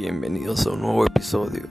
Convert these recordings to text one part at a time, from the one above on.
Bienvenidos a un nuevo episodio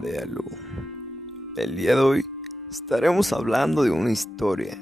de Alu. El día de hoy estaremos hablando de una historia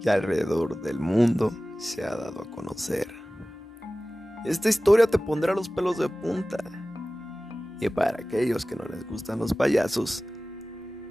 que alrededor del mundo se ha dado a conocer. Esta historia te pondrá los pelos de punta. Y para aquellos que no les gustan los payasos,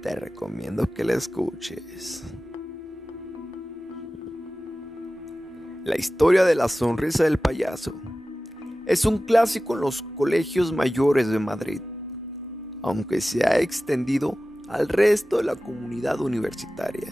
te recomiendo que la escuches. La historia de la sonrisa del payaso es un clásico en los colegios mayores de Madrid, aunque se ha extendido al resto de la comunidad universitaria.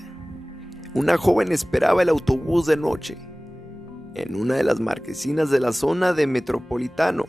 Una joven esperaba el autobús de noche en una de las marquesinas de la zona de Metropolitano,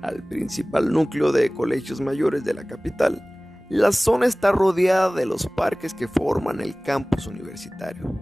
al principal núcleo de colegios mayores de la capital. La zona está rodeada de los parques que forman el campus universitario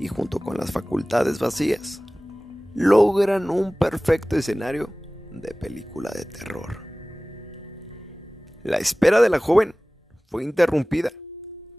y junto con las facultades vacías logran un perfecto escenario de película de terror. La espera de la joven fue interrumpida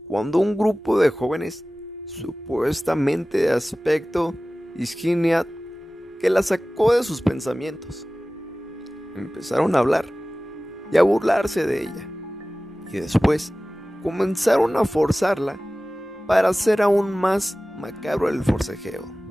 cuando un grupo de jóvenes, supuestamente de aspecto isginiat, que la sacó de sus pensamientos, empezaron a hablar y a burlarse de ella, y después comenzaron a forzarla para hacer aún más macabro el forcejeo.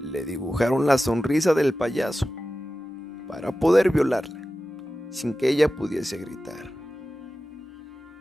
Le dibujaron la sonrisa del payaso para poder violarla sin que ella pudiese gritar.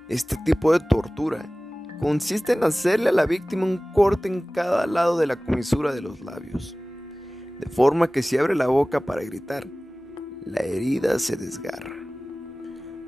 Este tipo de tortura consiste en hacerle a la víctima un corte en cada lado de la comisura de los labios, de forma que si abre la boca para gritar, la herida se desgarra.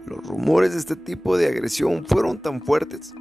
Los rumores de este tipo de agresión fueron tan fuertes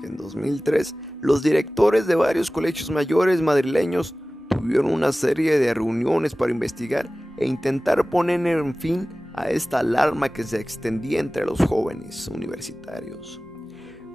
que en 2003 los directores de varios colegios mayores madrileños tuvieron una serie de reuniones para investigar e intentar poner en fin a esta alarma que se extendía entre los jóvenes universitarios.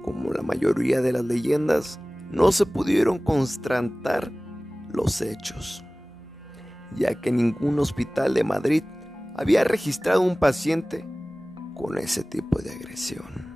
Como la mayoría de las leyendas, no se pudieron constatar los hechos, ya que ningún hospital de Madrid había registrado un paciente con ese tipo de agresión.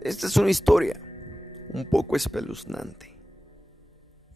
Esta es una historia un poco espeluznante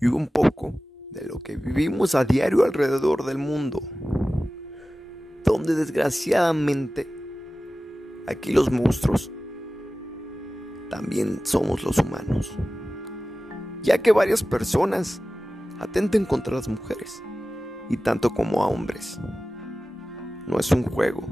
y un poco de lo que vivimos a diario alrededor del mundo, donde desgraciadamente aquí los monstruos también somos los humanos, ya que varias personas atenten contra las mujeres y tanto como a hombres. No es un juego,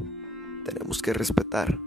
tenemos que respetar.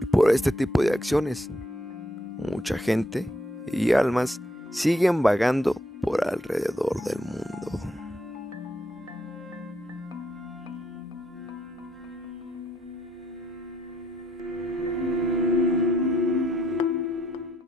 Y por este tipo de acciones, mucha gente y almas siguen vagando por alrededor del